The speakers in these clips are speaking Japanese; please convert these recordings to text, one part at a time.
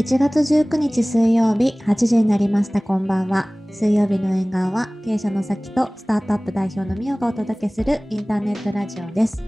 1月19日水曜日8時になりました。こんばんは。水曜日の縁側は経営者の先とスタートアップ代表のミオがお届けするインターネットラジオです。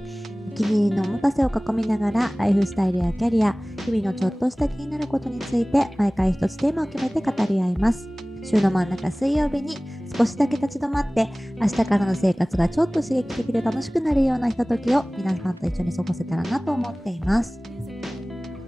お気に入りのおもたせを囲みながらライフスタイルやキャリア日々のちょっとした気になることについて毎回一つテーマを決めて語り合います。週の真ん中水曜日に少しだけ立ち止まって明日からの生活がちょっと刺激的で楽しくなるようなひとときを皆さんと一緒に過ごせたらなと思っています。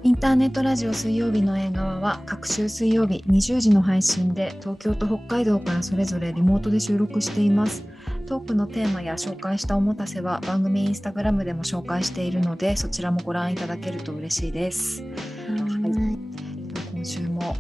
インターネットラジオ水曜日の映画は各週水曜日20時の配信で東京と北海道からそれぞれリモートで収録しています。トークのテーマや紹介したおもたせは番組インスタグラムでも紹介しているのでそちらもご覧いただけると嬉しいです。はい。今週も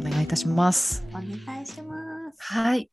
お願いいたします。お願いします。はい。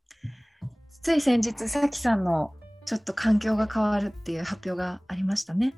つい先日さきさんのちょっと環境が変わるっていう発表がありましたね。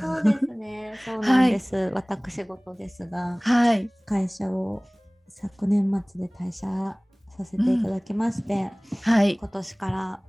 そうですね。そうなんです。はい、私事ですが、はい、会社を昨年末で退社させていただきまして、うんはい、今年から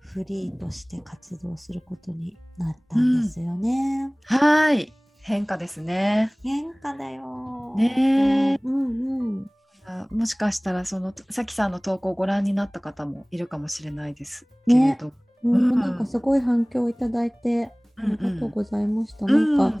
フリーとして活動することになったんですよね。うん、はい。変化ですね。変化だよ。ねうんうん。もしかしたらそのさきさんの投稿をご覧になった方もいるかもしれないですけれど、ね、うん、なんかすごい反響をいただいてありがとうございました。うん、なん。か、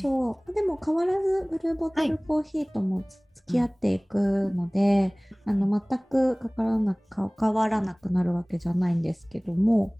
そう。でも変わらずブルーボトルコーヒーとも付き合っていくので、はい、あの全くかからな変わらなくなるわけじゃないんですけども、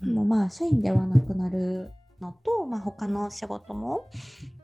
でもまあ社員ではなくなるのと、まあ、他の仕事も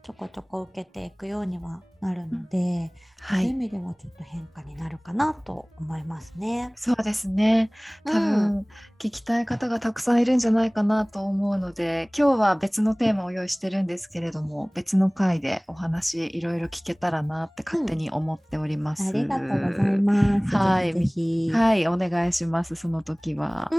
ちょこちょこ受けていくようにはなるので、はい、そういう意味ではちょっと変化になるかなと思いますね。そうですね多分、うん、聞きたい方がたくさんいるんじゃないかなと思うので今日は別のテーマを用意してるんですけれども別の回でお話いろいろ聞けたらなって勝手に思っております。うん、ありがとうございます。はい、はい、お願いしますその時は。う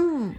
ん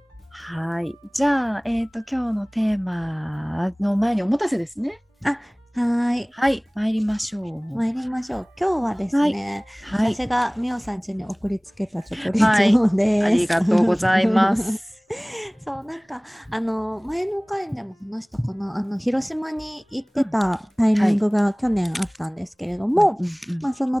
はい。じゃあ、えっ、ー、と、今日のテーマの前におもたせですね。あ、はい。はい、参りましょう。参りましょう。今日はですね、はい、私がみおさん家に送りつけたチョコレートです、はい、ありがとうございます。そうなんかあの前の回でも話したかなあの広島に行ってたタイミングが去年あったんですけれども、はい、まあ、その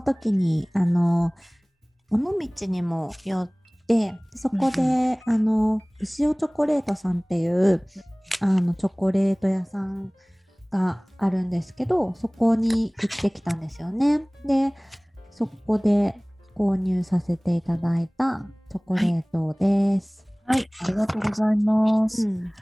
時にあの尾道にも寄っでそこで、うん、あの牛尾チョコレートさんっていうあのチョコレート屋さんがあるんですけどそこに行ってきたんですよね。でそこで購入させていただいたチョコレートです。はい、はい、ありがとうございます。うん、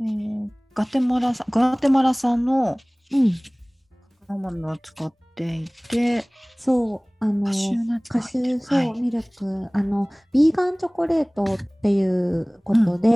えー、ガテマラさんガテマラさんの、うん、生のを使っていてそうあのカシュそう、はい、ミルクあのビーガンチョコレートっていうことで、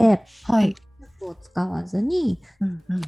うん、はい。を使わずに、うんうん、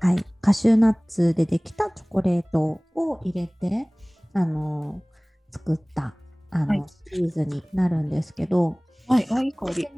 はい、カシューナッツでできたチョコレートを入れてあの作ったあの、はい、チーズになるんですけど、はい、あいい香り。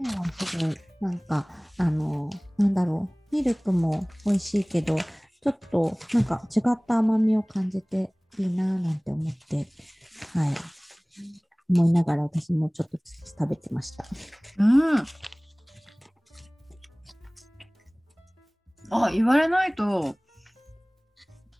すごいなんかあのなんだろう。ミルクも美味しいけどちょっとなんか違った甘みを感じていいなぁなんて思って、はい、思いながら私もちょっと食べてました。うん。あ、言われないと、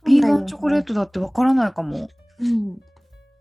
ビーガンチョコレートだってわからないかも。うん。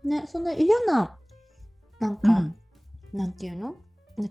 ね、そんな嫌な、なんか、うん、なんていうの？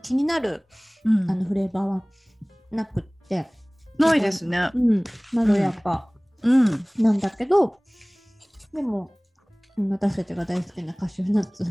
気になる、うん、あのフレーバーはなくって、ないですね。うん、まろやかなんだけど、うん、でも私たちが大好きなカシューナッツ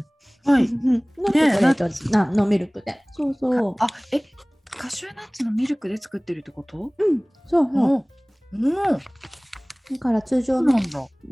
はい、のチョコレートなのミルクで。そうそう。あ、え、カシューナッツのミルクで作ってるってこと？うん、そうそう。うん。だから通常の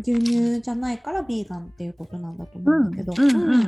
牛乳じゃないからビーガンっていうことなんだと思うんだけど。うんうんうん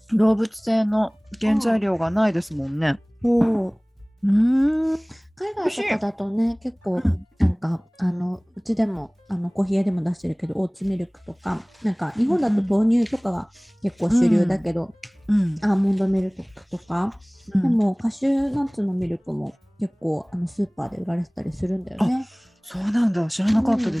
うん、動物性の原材料がないですもんね。そう。うん。海外とかだとね結構なんかあのうちでもあのコーヒー屋でも出してるけどオーツミルクとかなんか日本だと豆乳とかが結構主流だけど、うん、アーモンドミルクとか、うん、でもカシューナッツのミルクも結構あのスーパーで売られてたりするんだよね。そうなんだ。知らなかったで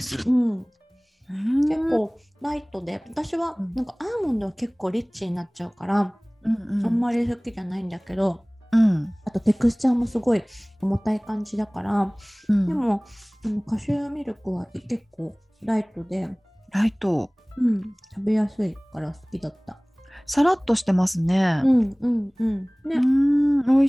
す。うん、うん、結構ライトで私はなんかアーモンドは結構リッチになっちゃうから、うんうん、あんまり好きじゃないんだけどうん、あとテクスチャーもすごい重たい感じだから、うん、でもあのカシューミルクは結構ライトでライト。うん、食べやすいから好きだった。さらっとしてますね。うんうんうん。ね。うん、美味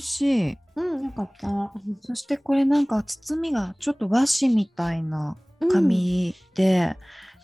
しい。うん、よかった。そしてこれなんか包みがちょっと和紙みたいな紙で、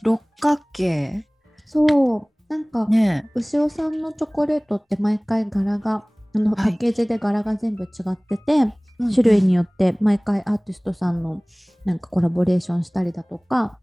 うん、六角形。そう。なんか、ね、牛尾さんのチョコレートって毎回柄があのパッケージで柄が全部違ってて、はい、種類によって毎回アーティストさんのなんかコラボレーションしたりだとか、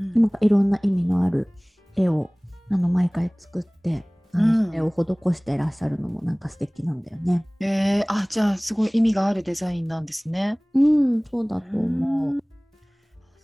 うん、なんかいろんな意味のある絵をあの毎回作ってあのそれを施してらっしゃるのもなんか素敵なんだよね。えー、あじゃあすごい意味があるデザインなんですね。うんそうだと思う。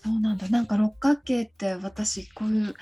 そうなんだなんか六角形って私こういう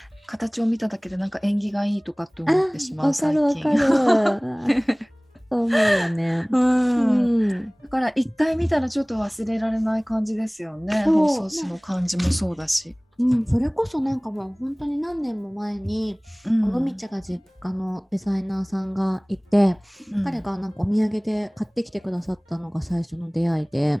形を見ただけでなんか縁起がいいとかって思ってしまう最近。わかるわかる。そう思うよね。うん。だから一回見たらちょっと忘れられない感じですよね。放送紙の感じもそうだし。うん、それこそなんかもう本当に何年も前に、うん、尾道が実家のデザイナーさんがいて、うん、彼がなんかお土産で買ってきてくださったのが最初の出会いで、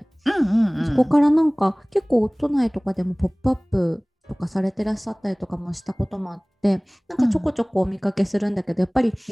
うんうんうん、そこからなんか結構都内とかでも「ポップアップとかされてらっしゃったりとかもしたこともあってなんかちょこちょこお見かけするんだけど、やっぱりこう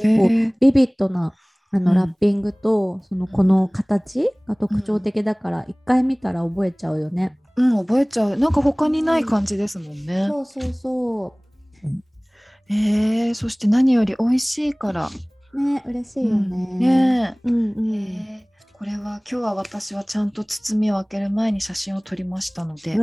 ビビッドなあのラッピングとそのこの形が特徴的だから一回見たら覚えちゃうよね。うん、覚えちゃう。なんか他にない感じですもんね。そうそうそう。えー、そして何より美味しいから。ね、嬉しいよね。うん、ね、うんうん、えーこれは今日は私はちゃんと包みを開ける前に写真を撮りましたので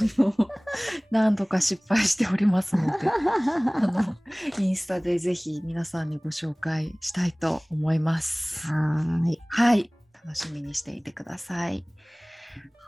何度か失敗しておりますのであのインスタでぜひ皆さんにご紹介したいと思います。はいはい楽しみにしていてください。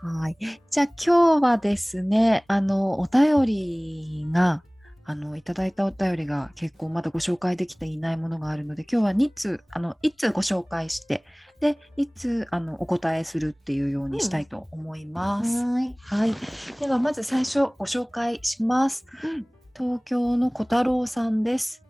はい。じゃあ今日はですね、あの、お便りが、あの、いただいたお便りが結構まだご紹介できていないものがあるので、今日は2通、あの、1通ご紹介して、で、いつあのお答えするっていうようにしたいと思います。うん、はいはいではまず最初ご紹介します。うん、東京の小太郎さんです。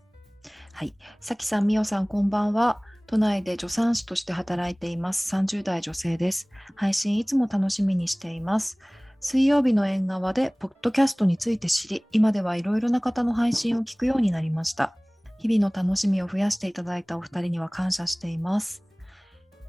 はい、さきさん、みおさん、こんばんは。都内で助産師として働いています。30代女性です。配信いつも楽しみにしています。水曜日の縁側でポッドキャストについて知り、今ではいろいろな方の配信を聞くようになりました。日々の楽しみを増やしていただいたお二人には感謝しています。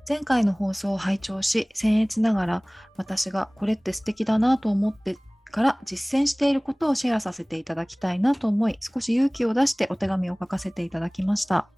前回の放送を拝聴し、僭越ながら私がこれって素敵だなと思ってから実践していることをシェアさせていただきたいなと思い、少し勇気を出してお手紙を書かせていただきました。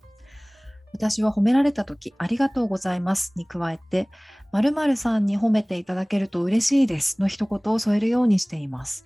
私は褒められた時、ありがとうございますに加えて、〇〇さんに褒めていただけると嬉しいですの一言を添えるようにしています。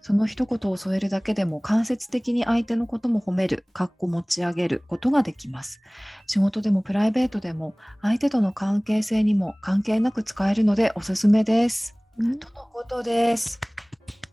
その一言を添えるだけでも間接的に相手のことも褒める、かっこ持ち上げることができます。仕事でもプライベートでも相手との関係性にも関係なく使えるのでおすすめです。とのことです。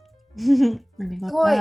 すごい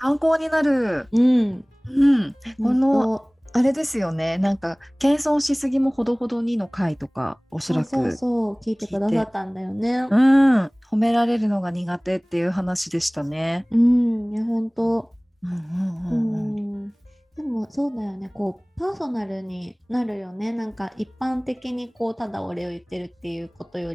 参考になる。うん、うん、このあれですよね。なんか謙遜しすぎもほどほどにの回とかおそらくそうそう。聞いてくださったんだよね。うん。褒められるのが苦手っていう話でしたね。うん。いや本当うんでもそうだよね。こうパーソナルになるよね。なんか一般的にこうただお礼を言ってるっていうことよ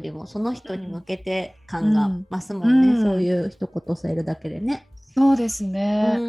りもその人に向けて感が増すもんね、うん、そういう一言添えるだけでねそうですね、う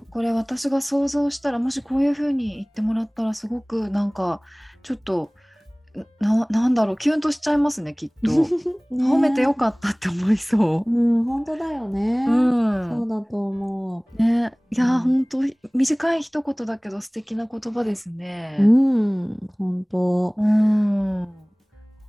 ん、これ私が想像したらもしこういう風に言ってもらったらすごくなんかちょっとななんだろうキュンとしちゃいますねきっと、ね、褒めてよかったって思いそう。うん本当だよね、うん、そうだと思う。ね。いや、うん、本当短い一言だけど素敵な言葉ですね。うん本当。うん。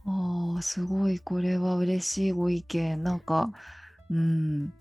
ああすごいこれは嬉しいご意見。なんかうん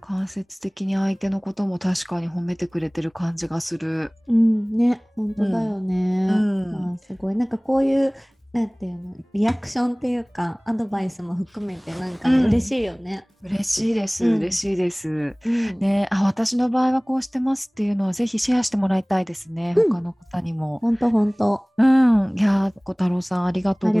間接的に相手のことも確かに褒めてくれてる感じがする。うんね本当だよね。うんあ、すごいなんかこういうなんていうのリアクションっていうかアドバイスも含めてなんか嬉しいよね。うん、嬉しいです、うん、嬉しいです。うん、ねあ私の場合はこうしてますっていうのはぜひシェアしてもらいたいですね、他の方にも。本当本当。うんいや小太郎さんありがとうご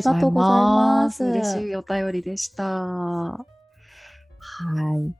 ざいます。嬉しいお便りでした。はい。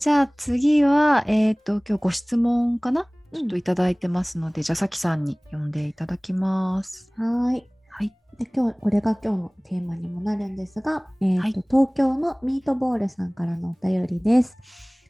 じゃあ次は、えっ、ー、と、今日ご質問かな、ちょっといただいてますので、じゃあさきさんに読んでいただきます。はい。はい。で今日これが今日のテーマにもなるんですが、えーと、はい、東京のミートボールさんからのお便りです。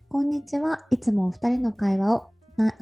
こんにちは。いつもお二人の会話を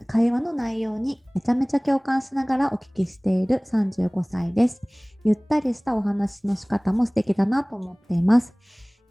会話の内容にめちゃめちゃ共感しながらお聞きしている35歳です。ゆったりしたお話の仕方も素敵だなと思っています。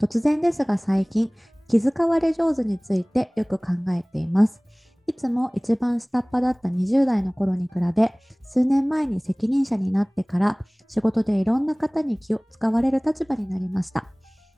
突然ですが最近、気遣われ上手についてよく考えています。いつも一番下っ端だった20代の頃に比べ、数年前に責任者になってから仕事でいろんな方に気を使われる立場になりました。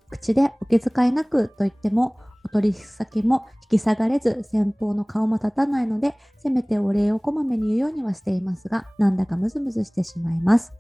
口でお気遣いなくと言ってもお取引先も引き下がれず先方の顔も立たないのでせめてお礼をこまめに言うようにはしていますがなんだかムズムズしてしまいます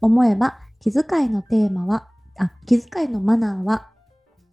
思えば気遣いのテーマはあ気遣いのマナーは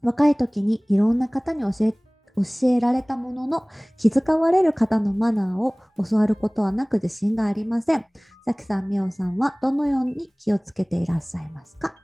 若い時にいろんな方に教え教えられたものの気遣われる方のマナーを教わることはなく自信がありません。さきさん、みおさんはどのように気をつけていらっしゃいますか？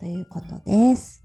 ということです。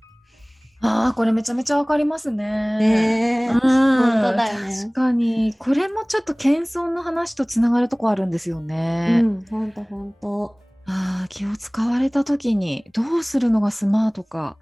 ああ、これめちゃめちゃわかりますね。ねうん、本当だよね。確かに、これもちょっと謙遜の話とつながるとこあるんですよね。うん、本当本当。ああ、気を使われた時にどうするのがスマートか。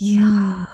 いやー、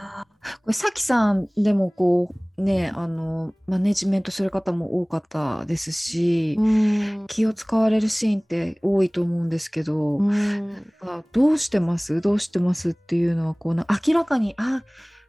これさきさんでもこうね、あのマネジメントする方も多かったですし、うん。気を使われるシーンって多いと思うんですけど、うん。あ、どうしてます？どうしてます？っていうのはこうな明らかに、あ、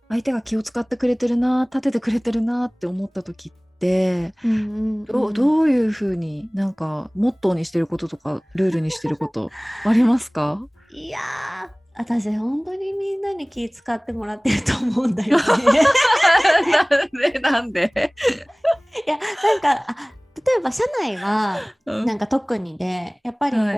相手が気を使ってくれてるな、立ててくれてるなって思った時って、うんうんどううん。どういう風になんかモットーにしてることとか、ルールにしてることありますか？いやー、私本当にみんなに気使ってもらってると思うんだよね。なんでなんで？いやなんかあ例えば社内はうん。なんか特にでやっぱりはい。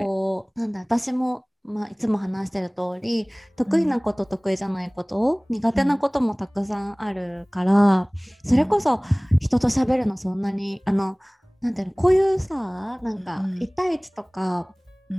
こうなんだ私も、まあ、いつも話してる通り得意なうん。こと得意じゃないこと苦手なうん。こともたくさんあるからうそれこん。そ人と喋るのそんなにあのなんていうのこういうさなんうかん。1対1とか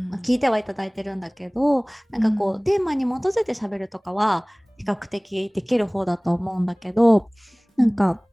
まあ、うん。聞いてはいただいてるんだけどなうんかこうん。テーマに基づいて喋るとかは比較的できる方だと思うんだけどなんか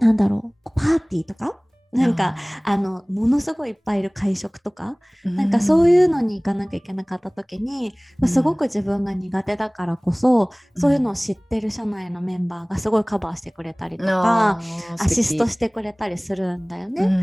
なんだろうパーティーとかなんかああのものすごいいっぱいいる会食とかあ。うなんかそういうのん。に行かなきゃいけなかった時に、うまあ、すごん。く自分が苦手だからこそうそういうのをん。知ってる社内のメンバーがすごいカバーしてくれたりとかアシスト敵。してくれたりするんだようね。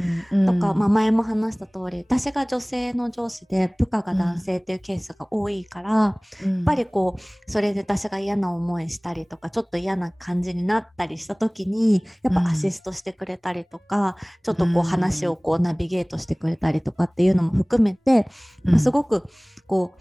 とか、まあ、ん、前も話した通り私が女性の上司で部下がうん、男性っていうケースが多いからやっぱうん、りこうそれで私が嫌な思いしたりとかちょっと嫌な感じになったりした時にやっうぱアシん、ストしてくれたりとかちょっうとこう話をん、こうナビゲートしてくれたりとかっていうのも含めて、まあ、すうん、ごくこ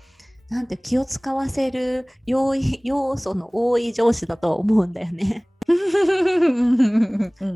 うなんて気を使わせる要因 要素の多い上司だとは思うんだよね。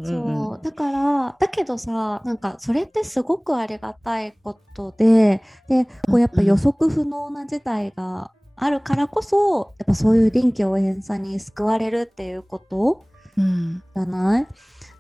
そうだからだけどさなんかそれってすごくありがたいことででこうやっぱ予測不能な事態があるからこそやっぱそういう臨機応変さに救われるっていうことうん。じゃない？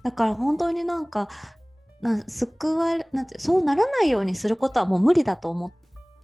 だから本当になんかな救われなんてそうならないようにすることはもう無理だと思っ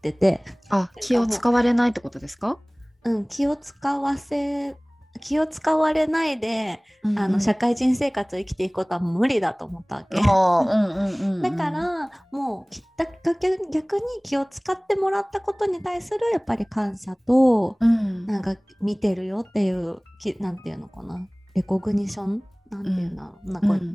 てて、あ、なん気を使われないってことですか？う、うん、気を使わせ気を使われないでうんあの社うん。会人生活を生きていくことは無理だと思ったわけ。うんうんうんだかうん。らもうきだ逆逆に気を使ってもらったことに対するやっぱり感謝とうん。なんか見てるよっていうきなんていうのかなレコグニション？なんていうの、なんかこううん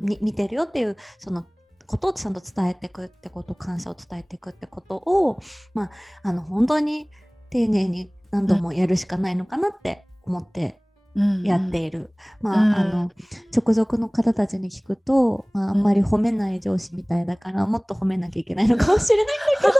み見てるよっていうそのことをちゃんと伝えていくってこと感謝を伝えていくってことをまああの本当に丁寧に何度もやるしかないのかなって思ってうんやっている。うまあ、あん。の直属の方たちに聞くと、まあ、あうんまりん。褒めない上司みたいだからもっと褒めなきゃいけないのかもしれないんだ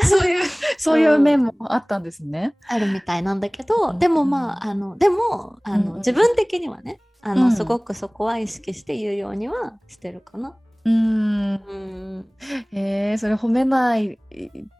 けど そういうそういう面もあったんですね。あるみたいなんだけうどでもん。まああのでもあ。の自分的にはねあうん。のすごくそこは意識して言うようにはしてるかな。うーん。うん。えー、それ褒めない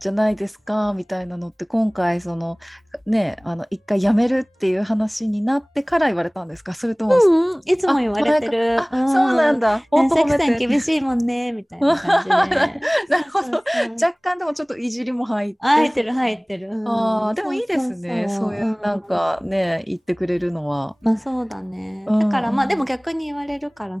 じゃないですかみたいなのって今回そのねあの一回辞めるっていう話になってから言われたんですか？それともうんうん、いつもあ言われてる。あそうなんだ。本当褒厳しいもんねみたいな感じで。なるほど。若干でもちょっといじりも入って。入ってる入ってる。うん。あーでもいいですね。そういうなん。かね言ってくれるのは。まあそうだね。うんだからまあうんでも逆に言われるから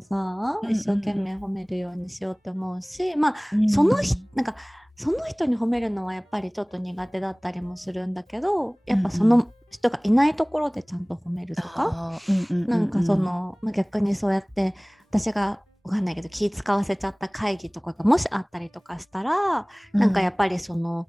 さ、うん。一生懸命褒めるようにしようって思うし、まあうん。その日なんかその人に褒めるのはやっぱりちょっと苦手だったりもするんだけどやっぱその人がいないところでちゃんと褒めるとか、うんうん、なんかその、まあ、逆にそうやって私がわかんないけど気使わせちゃった会議とかがもしあったりとかしたら、うん、なんかやっぱりその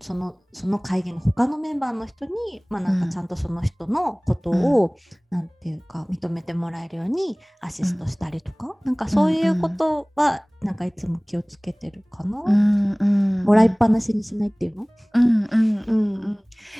そのその会議の他のメンバーの人に、まあ、なんかちゃんとその人のことを、うん、なんていうか認めてもらえるようにアシストしたりとか、うん、なんかそういうことは、なんかいつも気をつけてるかな、うんうん、もらいっぱなしにしないっていうの、うんうんうんうん、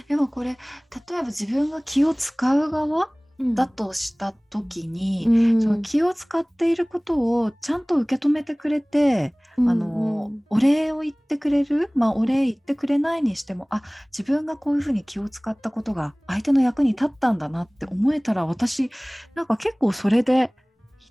でもこれ例えば自分が気を使う側だとした時に、うん、その気を使っていることをちゃんと受け止めてくれて、うん、あのお礼を言ってくれる、まあ、お礼言ってくれないにしてもあ自分がこういうふうに気を使ったことが相手の役に立ったんだなって思えたら私なんか結構それで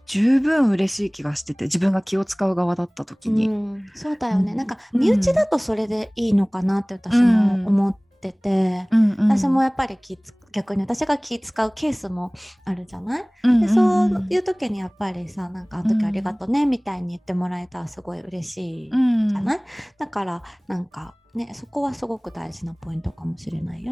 十分嬉しい気がしてて自分が気を使う側だった時に、うん、そうだよね、うん、なんか身内だとそれでいいのかなって私も思ってて、うん、私もやっぱり気逆に私が気使うケースもあるじゃない、うんうんうん、でそういう時にやっぱりさなんかあの時ありがとうねみたいに言ってもらえたらすごい嬉しいじゃない、うん、だからなんかね、そこはすごく大事なポイントかもしれないよ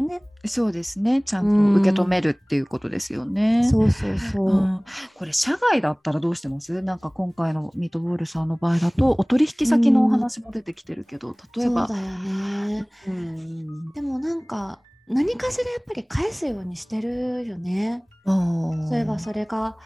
ね。そうですね。ちゃんと受け止めるっていうことですよね。うん、そうそうそう、うん、これ社外だったらどうしてます？なんか今回のミートボールさんの場合だとお取引先のお話も出てきてるけど、例えば。そうだよね、うん、でもなんか何かしらやっぱり返すようにしてるよね。そういえばそれが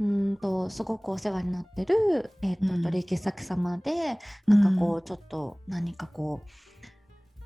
うんとすごくお世話になってる、えーと、うん、取引先様でなんかこう、ちょっと何かこう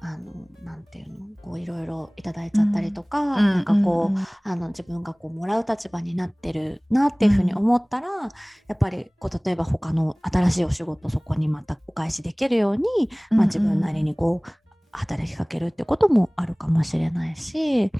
あのなんていうのこういろいろいただいちゃったりとか、うん、なんかこう、うん、あの自分がこうもらう立場になってるなっていうふうに思ったら、うん、やっぱりこう例えば他の新しいお仕事そこにまたお返しできるように、まあ、自分なりにこう働きかけるってこともあるかもしれないし、うん、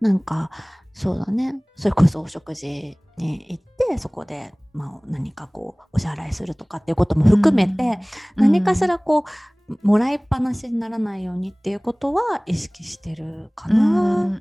なんかそうだね。それこそお食事に行ってそこで、まあ、何かこうお支払いするとかっていうことも含めて、うん、何かしらこうもらいっぱなしにならないようにっていうことは意識してるかな。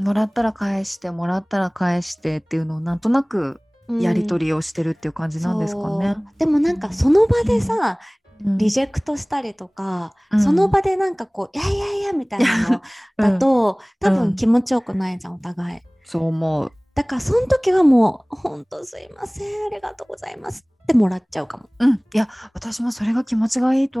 もらったら返してもらったら返してっていうのをなんとなくやり取りをしてるっていう感じなんですかね。でもなんかその場でさ、リジェクトしたりとか、うん、その場でなんかこう「いやいやいや」みたいなの だと、うん、多分気持ちよくないじゃんお互い。そう思う。だからその時はもう「本当すいませんありがとうございます」ってもらっちゃうかも。うん、いや私もそれが気持ちがいいと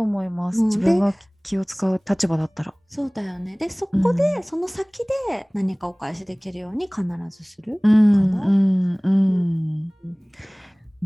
思います。うん、自分が気を使う立場だったら。そうだよね。でそこで、うん、その先で何かお返しできるように必ずするかな。うんうん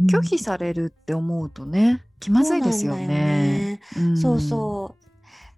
拒否されるって思うとね気まずいですよね。そうそう。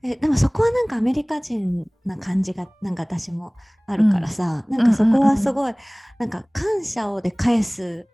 えでもそこはなんかアメリカ人な感じがなんか私もあるからさ、うん、なんかそこはすごい、なんか感謝をで返す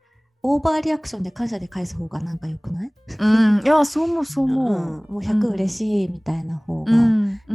オーバーリアクションで感謝で返す方がなんかよくない、うん、いやそうもそうも、う。ん、もう100嬉しいみたいな方が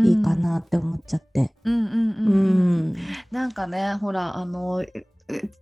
いいかなって思っちゃって。うんうんうん、うん、なんかねほらあの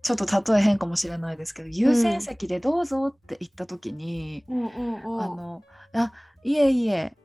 ちょっと例え変かもしれないですけど、優先席でどうぞって言った時に、うん、あのあいえいえ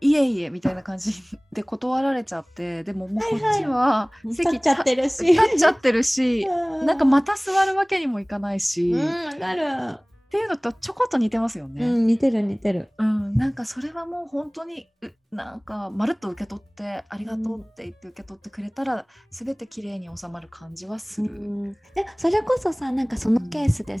いえいえみたいな感じ で断られちゃってでももうこっちは席立っちゃってるし。立っちゃってるし なんかまた座るわけにもいかないし、うん、なるっていうのとちょこっと似てますよね。うん、似てる似てる。うん、なんかそれはもう本当になんかまるっと受け取ってありがとうって言って受け取ってくれたら、すべて綺麗に収まる感じはする。うん、でそれこそさなんかそのケースで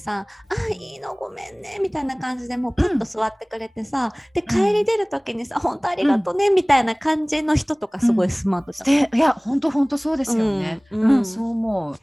さ「うん、あいいのごめんね」みたいな感じでもうパッと座ってくれてさ、で帰り出る時にさ「本当ありがとうね」みたいな感じの人とかすごいスマートじゃん。でいや本当本当そうですよね。うんそう思う。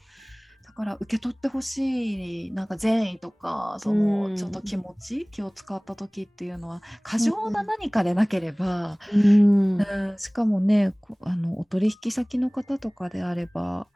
だから受け取ってほしいなんか善意とかそのちょっと気持ち、気を使った時っていうのは過剰な何かでなければ、うん、うん、しかもねあのお取引先の方とかであれば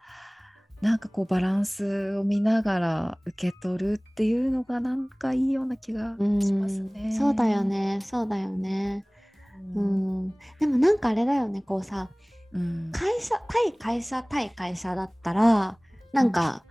なんかこうバランスを見ながら受け取るっていうのがなんかいいような気がしますね。うそうだよね。そうだよね。うん、でもなんかあれだよねこうさ、うん、会社対会社対会社だったらなんか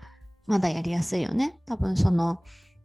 まだやりやすいよね。多分その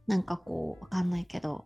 なんかこうわかんないけど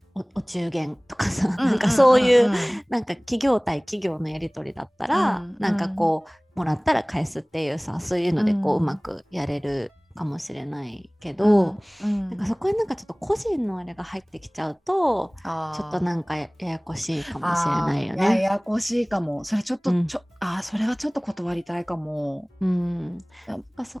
おお中元とかさ、なんかそういうなんか企業対企業のやり取りだったら、うんうん、なんかこうもらったら返すっていうさそういうのでこう、うまくやれるかもしれないけど、うん、なんかそこになんかちょっと個人のあれが入ってきちゃうとちょっとなんかややこしいかもしれないよね。ややこしいかも。それちょっと、うん、ちょあそれはちょっと断りたいかも。うん、やっぱそ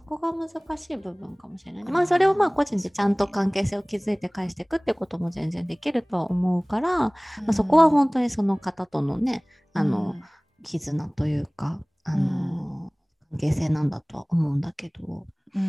こが難しい部分かもしれない。まあそれをまあ個人でちゃんと関係性を築いて返していくってことも全然できるとは思うから、まあ、そこは本当にその方とのねあの、絆というかあの、関係性なんだとは思うんだけど。うんう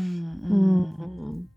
ん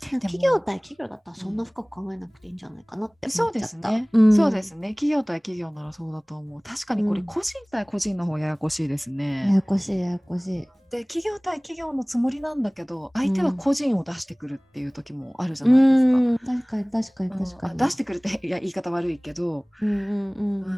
企業対企業だったらそんな深く考えなくていいんじゃないかなってそうですね、うん、そうですね。企業対企業ならそうだと思う。確かにこれ個人対個人の方ややこしいですね、ややこしいややこしい。で企業対企業のつもりなんだけど相手は個人を出してくるっていう時もあるじゃないですか、確かに確かに確かに、出してくるっていや言い方悪いけど。うんうんうん、う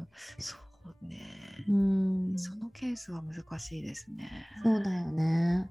ん、そうねうん。そのケースは難しいですね。そうだよね。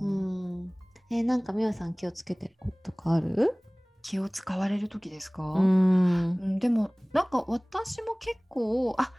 うん、うん。えー、なんかみおさん気をつけてることかある？気を使われる時ですか？うん、でもなんか私も結構あ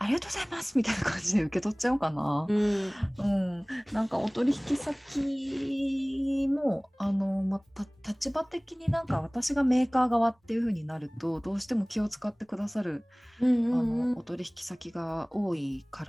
ありがとうございますみたいな感じで受け取っちゃおうかな。うん、うん、なんかお取引先もあの、また立場的になんか私がメーカー側っていう風になるとどうしても気を使ってくださる、うんうんうん、あのお取引先が多いか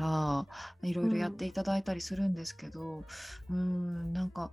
らいろいろやっていただいたりするんですけど、うん、うんなんか。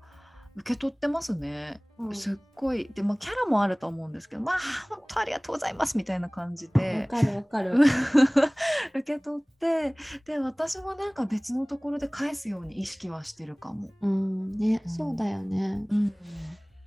受け取ってますね、うん、すっごい。でもキャラもあると思うんですけどまあ本当ありがとうございますみたいな感じで。わかるわかる。受け取ってで私もなんか別のところで返すように意識はしてるかも。うんね、うん、そうだよね。うん、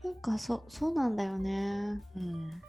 なんかそそうなんだよね。うん、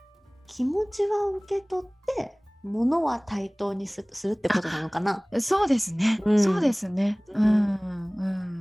気持ちは受け取ってものは対等にするってことなのかな？そうですね、うん、そうですね。うん、う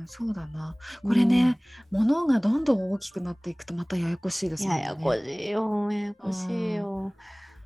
ん、そうだな。これね、も、う、の、ん、がどんどん大きくなっていくとまたややこしいですね。ややこしいよ、ややこしいよ。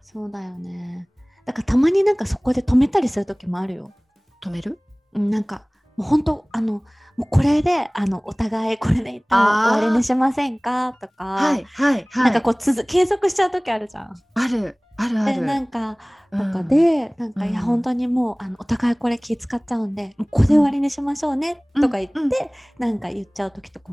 そうだよね。だからたまになんかそこで止めたりする時もあるよ。止める？うん、なんかもう本当あのもうこれであのお互いこれで一旦終わりにしませんか？とか、はいはいはい、なんかこう続継続しちゃう時あるじゃん。あるあるある。なんかとかで、うん、なんか、いや本当にもうあのお互いこれ気使っちゃうんでもうこれで終わりにしましょうね、とか言って、うん、なんか言っちゃう時とか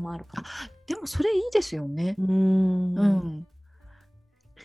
もあるかも。でもそれいいですよね。うんうん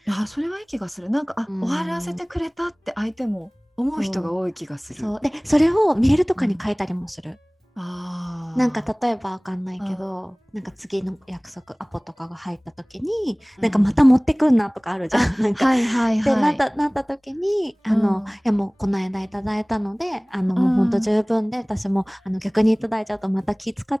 あそれはいい気がするなんかあ、終わらせてくれたって相手も思う人が多い気がする。そうでそれをメールとかに書いたりもする。あなんか例えばわかんないけどなんか次の約束アポとかが入った時に、うん、なんかまた持ってくんなとかあるじゃん。なんか。はいはい、はい、でなったなった時にあの、うん、いやもうこの間いただいたのであの、うん、もうほんと十分で私もあの逆にいただいちゃうとまた気使っ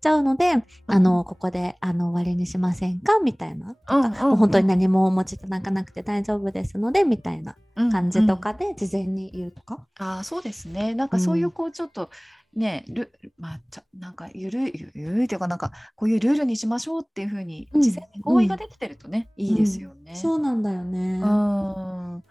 ちゃうので、あのここであの終わりにしませんか？みたいな。とか、もう本当に何もお持ちいただかなくて大丈夫ですのでみたいな感じとかで事前に言うとか？あそうですね。なんかそういうこうちょっと、ねルまあ、ちょなんかゆるいゆるいというかなんかこういうルールにしましょうっていうふうに事前に合意ができてるとね、うん、いいですよね、うん、そうなんだよね。うん。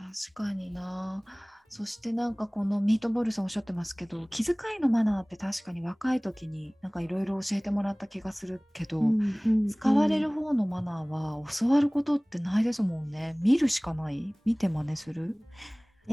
確かにな。そしてなんかこのミートボールさんおっしゃってますけど気遣いのマナーって確かに若い時になんかいろいろ教えてもらった気がするけど、うんうんうん、使われる方のマナーは教わることってないですもんね。見るしかない。見て真似する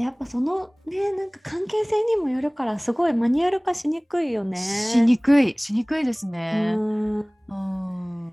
やっぱそのねなんか関係性にもよるからすごいマニュアル化しにくいよね。しにくいしにくいですね。うん。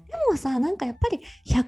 でもさなんかやっぱり 100,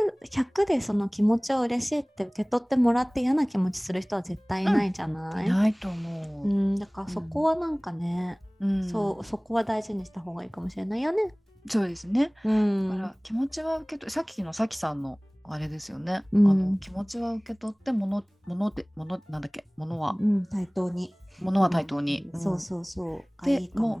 100でその気持ちを嬉しいって受け取ってもらって嫌な気持ちする人は絶対いないじゃない、うん、ないと思う、うん、だからそこはなんかね、うん、そうそこは大事にした方がいいかもしれないよね。そうですね、うん、だから気持ちは受け取さっきのさきさんのあれですよね、うん、あの気持ちは受け取ってものものでものなんだっけ？ものは、うん、対等に。ものは対等に、うん、そうそうそう。でも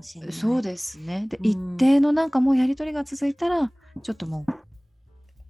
うそうですね。で、一定のなんかもうやり取りが続いたらちょっとも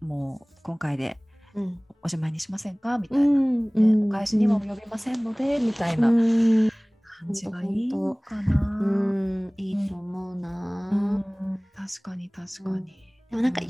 うもう今回でおしまいにしませんか？みたいな、ね、お返しにも及びませんので、みたいな感じがいいのかな、う。んいいと思うな、確かに確かに、でもなんか、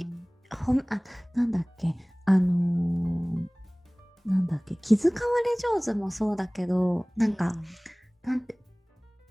ほんあなんだっけ？あのー、なんだっけ気遣われ上手もそうだけどなんか、うん、なんて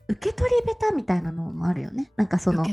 受け取り下手みたいなのもあるよね。なんかその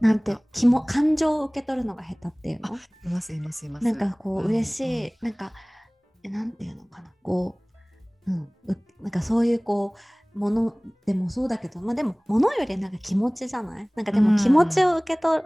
なんて気も感情を受け取るのが下手っていうの？いますいますいます。なんかこう嬉しい、うん、なんかなんていうのかな？こう、うん、なんかそういうこうものでもそうだけどまあでもものよりなんか気持ちじゃない？なんかでも気持ちを受け取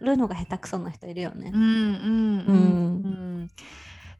るのが下手くそな人いるよね。う。んうんうんうん。うん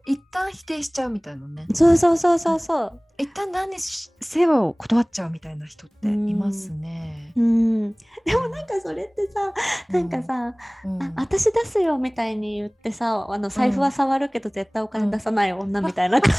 一旦否定しちゃうみたいなね。そうそうそうそうそう。一旦何し世話を断っちゃうみたいな人っていますね。うん、でもなんかそれってさ、なんかさ、うん。あ私出すよみたいに言ってさあの財布は触るけど絶対お金出さない女みたいな 感じ。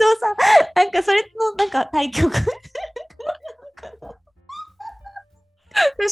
とさなんかそれのなんか対局。確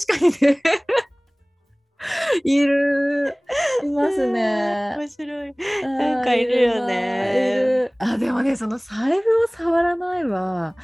かにね いるいますね。面白い。なんかいるよね。あでもねその財布を触らないは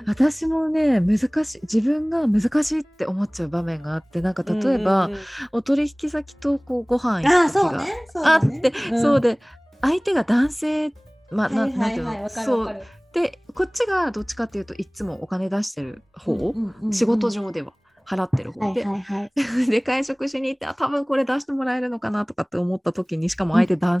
私もね難しい自分が難しいって思っちゃう場面があってなんか例えば、うんうんうん。お取引先とこうご飯あ行く時があって、そうでで相手が男性まあ、なはいなんていうの、そう。でこっちがどっちかっていうといつもお金出してる方、うんうんうんうん。仕事上では払ってる方。はいで、はいはい。で 会食しに行ってあ多分これ出してもらえるのかなとかって思った時にしかも相手男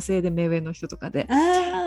性で目上の人とかで、あー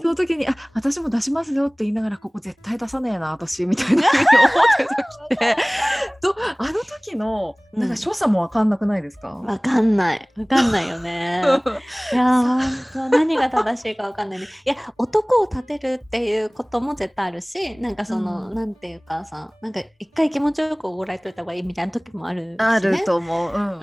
その時に「あ私も出しますよ」って言いながらここ絶対出さねえな私みたいなふうに思ってる時って。とあの時のなんか所作も分かんなくないですか、わかんない。わかんないよね。いやーほんと何が正しいかわかんないね。いや男を立てるっていうことも絶対あるしなんかその、うん。なんていうかさなんか一回気持ちよくおごられといた方がいいみたいな時もあるし、ね。あると思う。うんう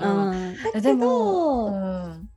うん。ん、だけでども、うん、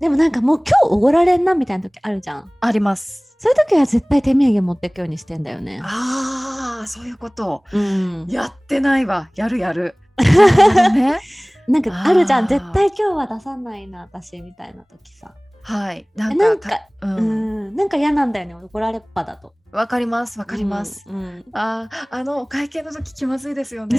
でもなんかもう今日おごられんなみたいな時あるじゃん。あります。そういう時は絶対手土産持ってくようにしてんだよね。ああそういうこと。うん、やってないわ。やるやる。ね。なんかあるじゃん絶対今日は出さないな私みたいな時さ。はい。えなかなんんかたう。うんん、なんか嫌なんだよねおごられっぱだと。わかります。わかります。うんうんあああのお会計の時気まずいですよね。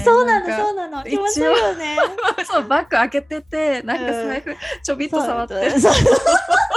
そうなのかそうなの気一応持ちいいよね。そうバッグ開けててなんか財布ちょびっと触って。そうそう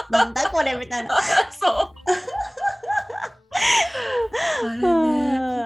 なんだこれみたいな。そう。あれね。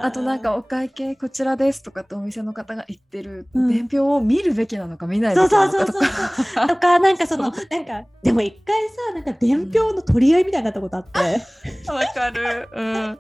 あとなんかお会計こちらですとかってお店の方が言ってるうん伝票を見るべきなのか見ないべそうきなそうそうのかとか。そう とかなんかそのなんかでも一回さなんか伝票の取り合いみたいになったことあって、わかる。うん。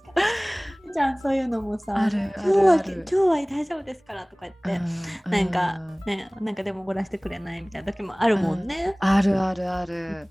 じゃんそういうのもさある今日は今日は大丈夫ですからとか言って、うんなんかうんねなんかでもおごらせてくれないみたいな時もあるもんね。あるあるある。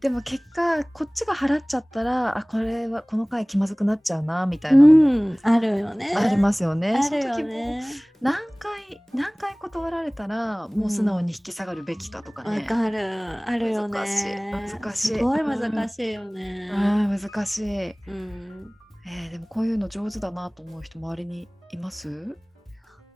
でも結果こっちが払っちゃったらあこれはこの回気まずくなっちゃうなみたいうなのもん、あるよね。ありますよね。あるよね。何回何回断られたらもう素直に引き下がるべきかとかわね。かる、あるよね。難しい難しいすごい難しいよね。うん難しい。うん。えーでもこういうの上手だなと思う人周りにいます？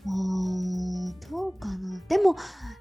もうどうかなでも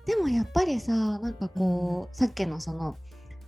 でもやっぱりさなんかこう、さっきのその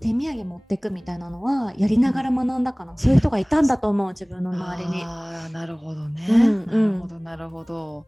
手土産持ってくみたいなのはやりながら学んだかな、そういう人がいたんだと思う自分の周りに。ああなるほどね。うんなるほどなるほど。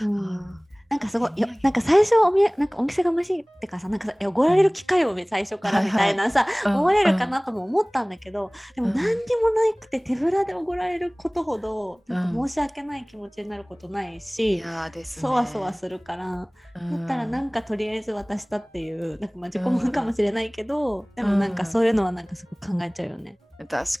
うんあなんかすごいなんか最初おみやなんかお店がましいってかさなんかおごられる機会を最初からみたいなさ、うん。思われるかなとも思ったんだけど、でもうん何にもなくて手ぶらでおごられることほどなん。うんか申し訳ない気持ちになることないいし。そわそわするから。だったらなんんかとりあえず渡したっていうなんかまあ自己満かもしれないけど、でもなんかそういうのはなんかすごく考えちゃうよね。確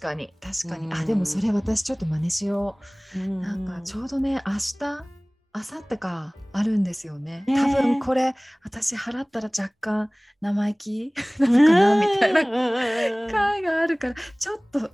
かに確かに、うん。あでもそれ私ちょっと真似しよう、ななんかちょうどね明日明後日かあるんですよね、ねえ。多分これ私払ったら若干生意気？なのかなみたいな。な会があるからちょっと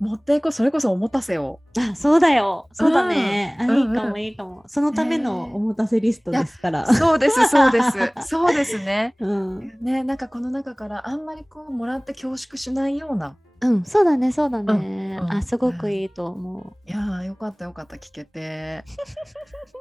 持っていこう。それこそおもたせを。あそうだよ。そうだね、うん。あいいかうんうんもいいかもそのためのおもたせリストですから。そうですそうです。そうですね。うん、ねなんかこの中からあんまりこうもらって恐縮しないようなうん、そうだねそうだね、うんうんあすごくいいと思いやーよかったよかった聞けて。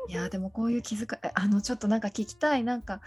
いやーでもこういう気遣いえあのちょっとなんか聞きたい。なんか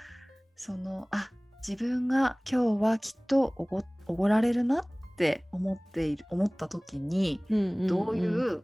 そのあ自分が今日はきっとおごおごられるなって思っている思った時にう。うんうんうん。どういう、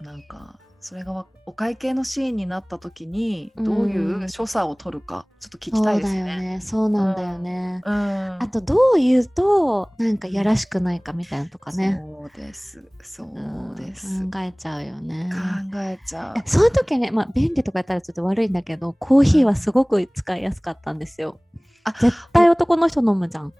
なんかそれがわお会計のシーンになった時にうんどういう所作を取るかちょっと聞きたいですね。だよねそうなんだよね。うん、あとどう言うとなんかやらしくないかみたいなのとかね。そうですそううんです、考えちゃうよね。考えちゃう。その時ね、まあ、便利とかやったらちょっと悪いんだけどコーヒーはすごく使いやすかったんですよ。あ絶対男の人飲むじゃん。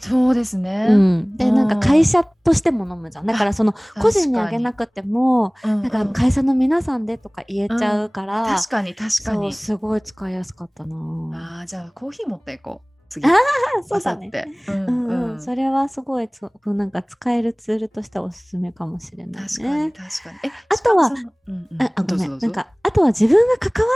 そうですね。うん、でうんなんか会社としても飲むじゃん。だからその個人にあげなくてもうんなんかうん会社の皆さんでとか言えちゃうから、確かに確かに。すごい使いやすかったな。ああじゃあコーヒー持っていこ次。ああ、そうだね。ううんうん、それはすごいつなんか使えるツールとしてはおすすめかもしれないね。確かに確かに。えあとは、うんうん、ああごめんなんかあとは自分が関わ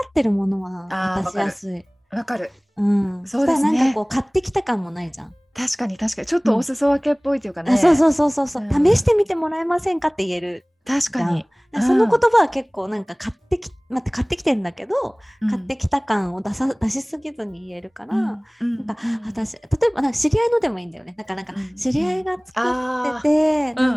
ってるものは渡しやすい。わかる。うん。そうですねなんかこう買ってきた感もないじゃん。確かに確かにちょっとお裾分けっぽいというかね。あそうそうそうそうそう、うん試してみてもらえませんかって言える。確かに。その言葉は結構なんか買ってき、待って買ってきてんだけど、うん買ってきた感を出さ出しすぎずに言えるから、うんうんなんか私例えばなんか知り合いのでもいいんだよね。なんかうん知り合いが作あってて、ーなん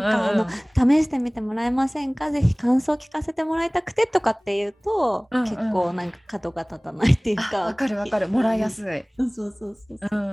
かあの、試してみてもらえませんか？ぜひ感想聞かせてもらいたくてとかっていうと、結構なんか角が立たないっていうあか。わかるわかるもらいやすい。うんそうそうそうそう。うん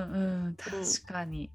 うん確かに。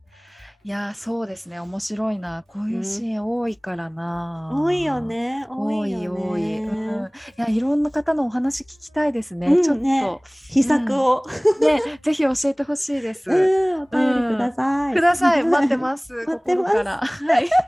いやーそうですね面白いなこういうシーン多いからな。多いよ。ね。多多いいよね。多い、うん。いやいろんな方のお話聞きたいですね。うんちょっとね秘策を、ねぜひ教えてほしいです。うん、お便りください。ください待ってます。待ってまから。はい。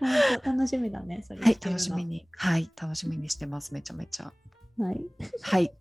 本当楽しみだね。それはい聞けるの楽しみ。にはい楽しみにしてますめちゃめちゃ。はい。はい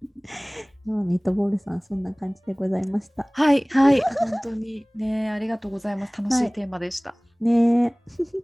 まあミートボールさんそんな感じでございました。はいはい 本当にねありがとうございます楽しはいいテーマでした。ねえ。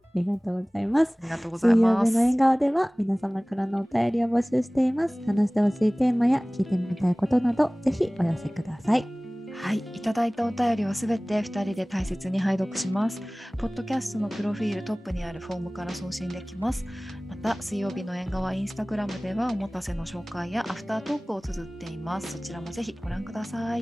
ありがとうございます。ありがとうござ水曜います。日の笑顔では皆様からのお便りを募集しています。話してほしいテーマや聞いてみたいことなどぜひお寄せください。はい、いただいたお便りはすべて2人で大切に拝読します。ポッドキャストのプロフィールトップにあるフォームから送信できます。また、水曜日の縁側インスタグラムではおもたせの紹介やアフタートークを綴っています。そちらもぜひご覧ください。はい、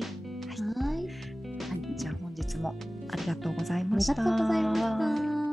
はい。はい、じゃあ本日もありがとうございあました。りがとうございました。